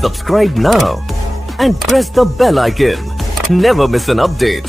Subscribe now and press the bell icon. Never miss an update.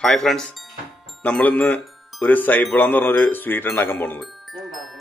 Hi friends നമ്മളിന്ന് ഒരു സൈബിള എന്ന് പറഞ്ഞ ഒരു സ്വീറ്റ് ഉണ്ടാക്കാൻ പോകുന്നത്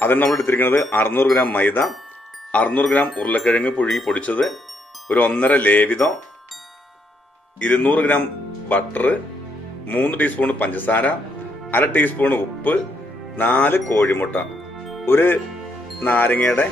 അതിന് നമ്മൾ എടുത്തിരിക്കുന്നത് അറുന്നൂറ് ഗ്രാം മൈദ അറുന്നൂറ് ഗ്രാം ഉരുളക്കിഴങ്ങ് പുഴുകി പൊടിച്ചത് ഒരു ഒന്നര ലേവിതം ഇരുന്നൂറ് ഗ്രാം ബട്ടർ മൂന്ന് ടീസ്പൂൺ പഞ്ചസാര അര ടീസ്പൂൺ ഉപ്പ് നാല് കോഴിമുട്ട ഒരു നാരങ്ങയുടെ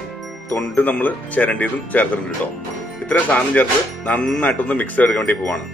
തൊണ്ട് നമ്മൾ ചിരണ്ടിയതും ചേർത്തിട്ടുണ്ട് കേട്ടോ. ഇത്രയും സാധനം ചേർത്ത് നന്നായിട്ടൊന്ന് മിക്സ് ചെയ്തെടുക്കാൻ വേണ്ടി പോവാണ്.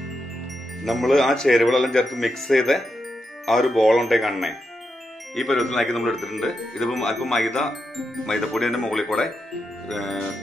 നമ്മൾ ആ ചേരുവകളെല്ലാം ചേർത്ത് മിക്സ് ചെയ്ത് ആ ഒരു ബോൾ ഉണ്ടേ കാണണേ. ഈ പരുവത്തിലാക്കി നമ്മൾ എടുത്തിട്ടുണ്ട്. ഇതിപ്പം അതിപ്പോൾ മൈദ മൈദപ്പൊടി അതിന്റെ മുകളിൽ കൂടെ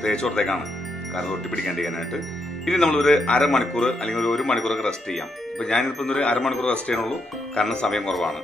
തേച്ച് കൊടുത്തേക്കാണ്. കാരണം ഒട്ടി പിടിക്കാണ്ടിരിക്കാനായിട്ട്. ഇനി നമ്മളൊരു അരമണിക്കൂർ അല്ലെങ്കിൽ ഒരു മണിക്കൂറൊക്കെ റെസ്റ്റ് ചെയ്യാം. ഇപ്പൊ ഞാനിപ്പം ഒരു അരമണിക്കൂർ റെസ്റ്റ് ചെയ്യണുള്ളൂ. കാരണം സമയം കുറവാണ്.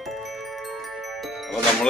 അപ്പൊ നമ്മൾ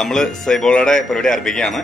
നമ്മൾ സൈബോളയുടെ പരിപാടി ആരംഭിക്കുകയാണ്.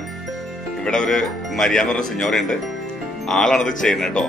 ഇവിടെ ഒരു മരിയാന്ന് പറഞ്ഞ സിഞ്ഞോറുണ്ട് ആളാണത് ചെയ്യുന്നത് കേട്ടോ.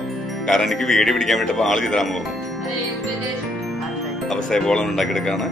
കാരണം എനിക്ക് വീഡിയോ പിടിക്കാൻ വേണ്ടി ആൾ ചെയ്താന്ന് പറഞ്ഞു. അപ്പൊ സേബോള ഉണ്ടാക്കിയെടുക്കാണ്.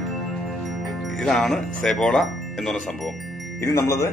ഇതാണ് സേബോള എന്ന് പറഞ്ഞ സംഭവം. ഇനി നമ്മളത്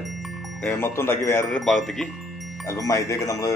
മൊത്തം ഉണ്ടാക്കി വേറൊരു ഭാഗത്തേക്ക് അല്പം മൈദയൊക്കെ നമ്മൾ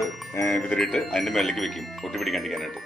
വിതറിയിട്ട് അതിന്റെ മേളിലേക്ക് വെക്കും. ഒട്ടി പിടിക്കാണ്ടിരിക്കാനായിട്ട്.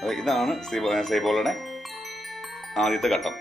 അപ്പൊ ഇതാണ് സേബോളയുടെ ആദ്യത്തെ ഘട്ടം.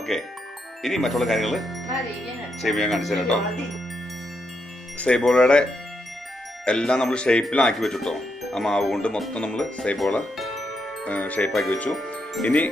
ഓക്കെ. ഇനി മറ്റുള്ള കാര്യങ്ങൾ ചെയ്യാൻ കാണിച്ചു കേട്ടോ. സൈബോളയുടെ എല്ലാം നമ്മൾ ഷേപ്പിലാക്കി വെച്ചു കേട്ടോ ആ മാവ് കൊണ്ട് മൊത്തം നമ്മൾ സൈബോള ഷേപ്പാക്കി വെച്ചു. ഇനി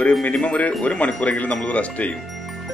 ഒരു മിനിമം ഒരു ഒരു മണിക്കൂറെങ്കിലും നമ്മൾ റെസ്റ്റ് ചെയ്യും.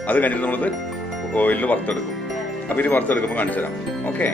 അത് കഴിഞ്ഞിട്ട് നമ്മളത് ഓയിലിൽ വറുത്തെടുക്കും. അപ്പൊ ഇത് വറുത്തെടുക്കുമ്പോൾ കാണിച്ചു തരാം. ഓക്കെ.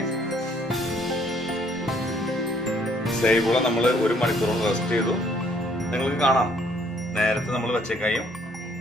സൈബോള നമ്മൾ ഒരു മണിക്കൂറോളം റെസ്റ്റ് ചെയ്തു. നിങ്ങൾക്ക് കാണാം. നേരത്തെ നമ്മൾ വെച്ചേക്കായും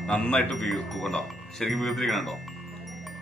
നന്നായിട്ട് വീർത്തു കണ്ടോ ശരിക്കും വീർത്തിരിക്കണുണ്ടോ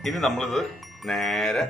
ഇനി നമ്മളിത് നേരെ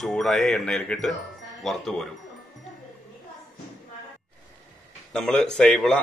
ചൂടായ എണ്ണയിലേക്കിട്ട് വറുത്തു പോരും നമ്മൾ സൈബിള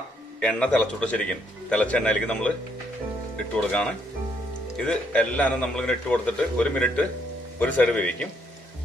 എണ്ണ തിളച്ചിട്ട് ശരിക്കും തിളച്ച എണ്ണയിലേക്ക് നമ്മൾ ഇട്ട് കൊടുക്കാണ്. ഇത് എല്ലാം നമ്മളിങ്ങനെ ഇട്ട് കൊടുത്തിട്ട് ഒരു മിനിറ്റ് ഒരു സൈഡ് വേവിക്കും.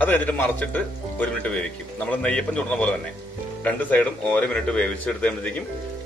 അത് കഴിഞ്ഞിട്ട് മറച്ചിട്ട് ഒരു മിനിറ്റ് വേവിക്കും. നമ്മൾ നെയ്യപ്പം ചുടുന്ന പോലെ തന്നെ. രണ്ട് സൈഡും ഓരോ മിനിറ്റ് വേവിച്ചെടുത്ത്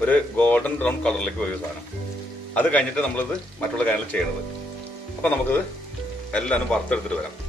ഒരു ഗോൾഡൻ ബ്രൗൺ കളറിലേക്ക് വരും സാധനം. അത് കഴിഞ്ഞിട്ട് നമ്മളിത് മറ്റുള്ള കാര്യങ്ങൾ ചെയ്യണത്. അപ്പൊ നമുക്കിത് എല്ലാവരും വറുത്തെടുത്തിട്ട് വരാം.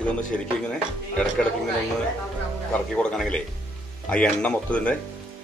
ഇതൊന്ന് ശരിക്കും ഇങ്ങനെ ഇടയ്ക്കിടയ്ക്ക് ഇങ്ങനെ ഒന്ന് കറക്കി കൊടുക്കണമെങ്കിലേ ആ എണ്ണ മൊത്തത്തിന്റെ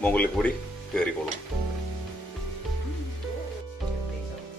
മുകളിൽ കൂടി കയറിക്കോളും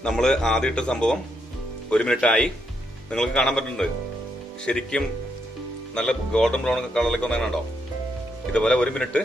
നമ്മൾ ആദ്യം ഇട്ട സംഭവം ഒരു മിനിറ്റ് ആയി നിങ്ങൾക്ക് കാണാൻ പറ്റുന്നുണ്ട്. ശരിക്കും നല്ല ഗോൾഡൻ ബ്രൗൺ കളറിലേക്ക് വന്നോ ഇതുപോലെ ഒരു മിനിറ്റ്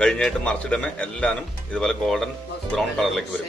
കഴിഞ്ഞായിട്ട് മറിച്ചിടമേ എല്ലാനും ഇതുപോലെ ഗോൾഡൻ ബ്രൗൺ കളറിലേക്ക് വരും.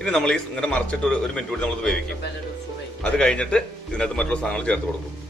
ഇനി നമ്മൾ ഈ ഇങ്ങനെ മറിച്ചിട്ട് ഒരു- മിനിറ്റ് കൂടി നമ്മളത് വേവിക്കും. അത് കഴിഞ്ഞിട്ട് ഇതിനകത്ത് മറ്റുള്ള സാധനങ്ങൾ ചേർത്ത് കൊടുക്കും.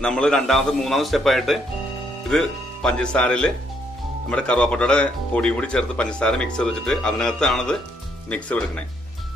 നമ്മൾ രണ്ടാമത് മൂന്നാമത് സ്റ്റെപ്പായിട്ട് ഇത് പഞ്ചസാരയിൽ നമ്മുടെ കറുവാപ്പട്ടയുടെ പൊടിയും കൂടി ചേർത്ത് പഞ്ചസാര മിക്സ് ചെയ്ത് വെച്ചിട്ട് അതിനകത്താണത് മിക്സ് എടുക്കണേ.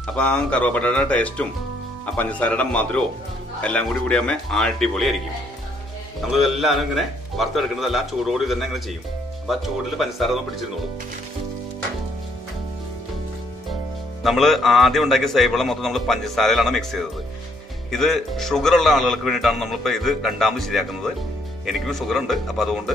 അപ്പൊ ആ കറുവാപ്പട്ടയുടെ ടേസ്റ്റും ആ പഞ്ചസാരയുടെ മധുരവും എല്ലാം കൂടി കൂടിയാകുമ്പോ അടിപൊളിയായിരിക്കും നമ്മൾ ഇതെല്ലാം ഇങ്ങനെ വറുത്തെടുക്കുന്നതെല്ലാം ചൂടോടി തന്നെ ഇങ്ങനെ ചെയ്യും. അപ്പൊ ആ ചൂടിൽ പഞ്ചസാര പിടിച്ചിരുന്നോളൂ. നമ്മൾ ആദ്യം ഉണ്ടാക്കിയ സൈബിള മൊത്തം നമ്മൾ പഞ്ചസാരയിലാണ് മിക്സ് ചെയ്തത്. ഇത് ഷുഗർ ഉള്ള ആളുകൾക്ക് വേണ്ടിയിട്ടാണ് നമ്മളിപ്പോൾ ഇത് രണ്ടാമത് ശരിയാക്കുന്നത്. എനിക്കും ഷുഗർ ഉണ്ട്. അപ്പോൾ അതുകൊണ്ട്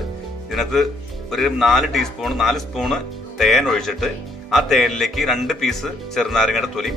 ഇതിനകത്ത് ഒരു നാല് ടീസ്പൂൺ നാല് സ്പൂണ് തേൻ ഒഴിച്ചിട്ട് ആ തേനിലേക്ക് രണ്ട് പീസ് ചെറുനാരങ്ങയുടെ തൊലി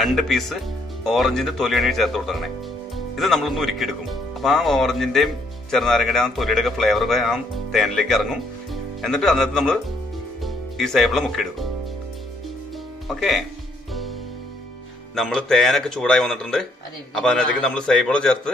രണ്ട് പീസ് ഓറഞ്ചിന്റെ തൊലിയാണ് ചേർത്ത് കൊടുത്തങ്ങനെ ഇത് നമ്മളൊന്ന് ഉരുക്കിയെടുക്കും. അപ്പൊ ആ ഓറഞ്ചിന്റെയും ചെറുനാരങ്ങയുടെ ആ തൊലിയുടെ ഒക്കെ ഫ്ലേവർ ആ തേനിലേക്ക് ഇറങ്ങും. എന്നിട്ട് അതിനകത്ത് നമ്മൾ ഈ സൈബിള മുക്കിയെടുക്കും. ഓക്കേ നമ്മൾ തേനൊക്കെ ചൂടായി വന്നിട്ടുണ്ട്. അപ്പൊ അതിനകത്തേക്ക് നമ്മൾ സൈബോള ചേർത്ത്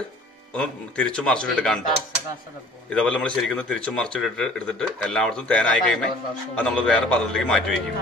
ഒന്ന് തിരിച്ചു മറിച്ചിട്ട് എടുക്കാൻ ഇതേപോലെ നമ്മൾ ശരിക്കും തിരിച്ചു മറിച്ചിട്ട് എടുത്തിട്ട് എല്ലായിടത്തും തേനായി കഴിയുമ്പോൾ അത് നമ്മൾ വേറെ പദത്തിലേക്ക് മാറ്റി വയ്ക്കും.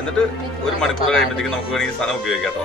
എന്നിട്ട് ഒരു മണിക്കൂർ കഴിയുമ്പോഴത്തേക്ക് നമുക്ക് വേണമെങ്കിൽ സാധനം ഉപയോഗിക്കാം കേട്ടോ.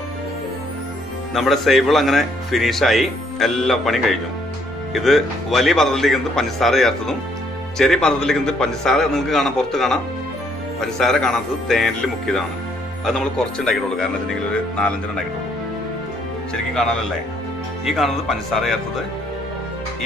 നമ്മുടെ സൈബിൾ അങ്ങനെ ഫിനിഷായി എല്ലാ പണിയും കഴിഞ്ഞു. ഇത് വലിയ പദത്തിലേക്ക് എന്ത് പഞ്ചസാര ചേർത്തതും ചെറിയ പദത്തിലേക്ക് എന്ത് പഞ്ചസാര നിങ്ങൾക്ക് കാണാം പുറത്ത് കാണാം. പഞ്ചസാര കാണാത്തത് തേനിൽ മുക്കിയതാണ്. അത് നമ്മൾ കുറച്ച് ഉണ്ടാക്കിയിട്ടുള്ളൂ. കാരണം വെച്ചിട്ടുണ്ടെങ്കിൽ ഒരു നാലഞ്ചെണ്ണം ഉണ്ടാക്കിയിട്ടുള്ളൂ. ശരിക്കും കാണാനല്ലേ? ഈ കാണുന്നത് പഞ്ചസാര ചേർത്തത്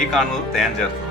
ഈ കാണുന്നത് തേൻ ചേർത്തത്.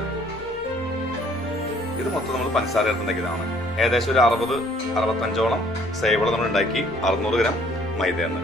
ഇത് മൊത്തം നമ്മൾ പഞ്ചസാര ചേർത്തുണ്ടാക്കിയതാണ് ഏകദേശം ഒരു അറുപത് അറുപത്തഞ്ചോളം സേവള നമ്മൾ ഉണ്ടാക്കി. അറുന്നൂറ് ഗ്രാം മൈദയാണ്.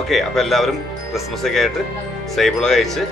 ഓക്കെ അപ്പൊ എല്ലാവരും ക്രിസ്മസ് ഒക്കെ ആയിട്ട് സൈബിള കഴിച്ച്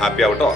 ഹാപ്പി ആവട്ടോ.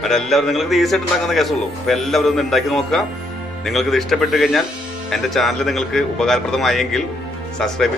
അവിടെ എല്ലാവരും നിങ്ങൾക്ക് ഈസി ആയിട്ട് ഉണ്ടാക്കുന്ന കേസുള്ളൂ അപ്പൊ എല്ലാവരും ഒന്ന് ഉണ്ടാക്കി നോക്കുക. നിങ്ങൾക്ക് ഇത് ഇഷ്ടപ്പെട്ട് കഴിഞ്ഞാൽ എന്റെ ചാനൽ നിങ്ങൾക്ക് ഉപകാരപ്രദമായെങ്കിൽ subscribe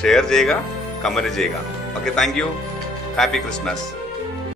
share share comment okay thank you happy Christmas